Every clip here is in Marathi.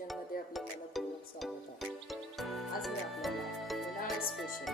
किचनमध्ये आपलं मनपूर्वक स्वागत आहे. आज मी आपल्याला उन्हाळा स्पेशल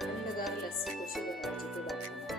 थंडगार लस्सी कशी बनवायची ते दाखवणार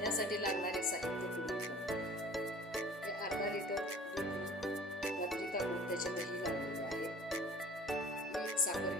त्यासाठी लागणारे साहित्य पुढे हे अर्धा लिटर दूध रात्री काढून त्याचे दही लावलेले आहे. एक साखर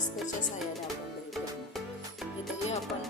विस्करच्या सहाय्याने आपण दही करणार हे दही आपण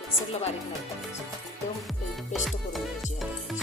मिक्सरला बारीक नाही करायचं एकदम पेस्ट करून घ्यायची आहे.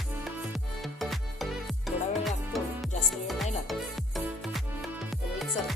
थोडा वेळ लागतो जास्त वेळ नाही लागतो.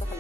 पण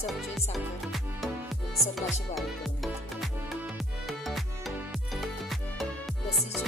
चमचे साखर मिक्सरला अशी बारीक करून घेतली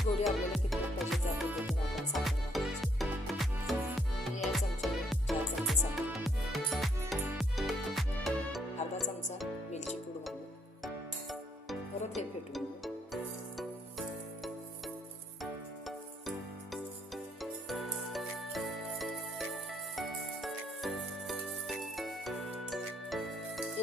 गोडी आपल्याला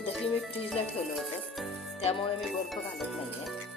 दही मी फ्रीजला ठेवलं होतं. त्यामुळे मी बर्फ घालत नाही आहे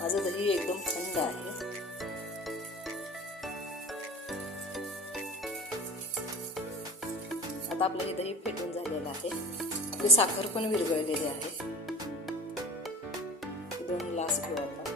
माझं दही एकदम थंड आहे. आता आपलं हे दही फेटून झालेलं आहे. आपली साखर पण विरघळलेली आहे. दोन ग्लास घेऊ आपण.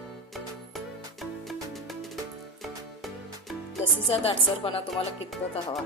लसीचा दाटसरपणा तुम्हाला कितपत हवा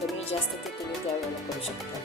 कमी जास्त ते तुम्ही त्यावेळेला करू शकता.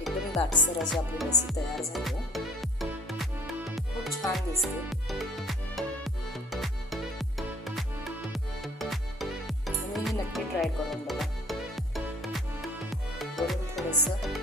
एकदम दाटसर अशी आपली लसी तयार झाली आहे. खूप छान दिसते. तुम्ही नक्की ट्राय करून बघा. थोडंसं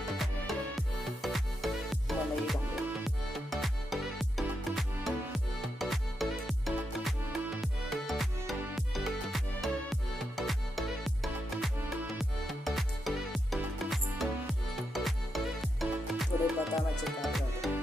बदामाचे काय झाले?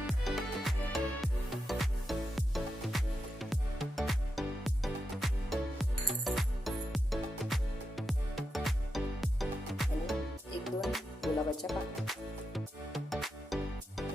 उन्हाळ्यामध्ये एक दोन गुलाबाच्या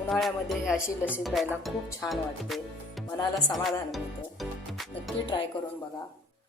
उन्हाळ्यामध्ये अशी लसी प्यायला खूप छान वाटते. मनाला समाधान मिळतं. नक्की ट्राय करून बघा.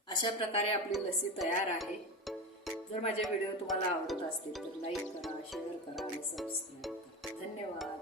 अशा प्रकारे आपली लसी तयार आहे. जर माझे व्हिडिओ तुम्हाला आवडत असतील तर लाईक करा शेअर करा आणि सबस्क्राईब करा. धन्यवाद.